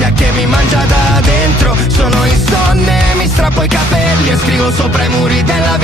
l'ansia che mi mangia da dentro. Sono insonne, mi strappo i capelli e scrivo sopra i muri della mia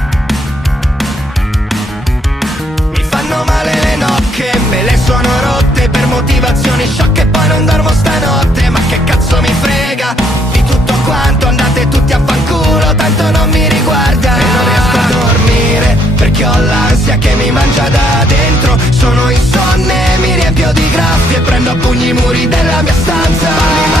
di tutto quanto, andate tutti a fanculo, tanto non mi riguarda. E non riesco a dormire perché ho l'ansia che mi mangia da dentro. Sono insonne, mi riempio di graffi e prendo a pugni i muri della mia stanza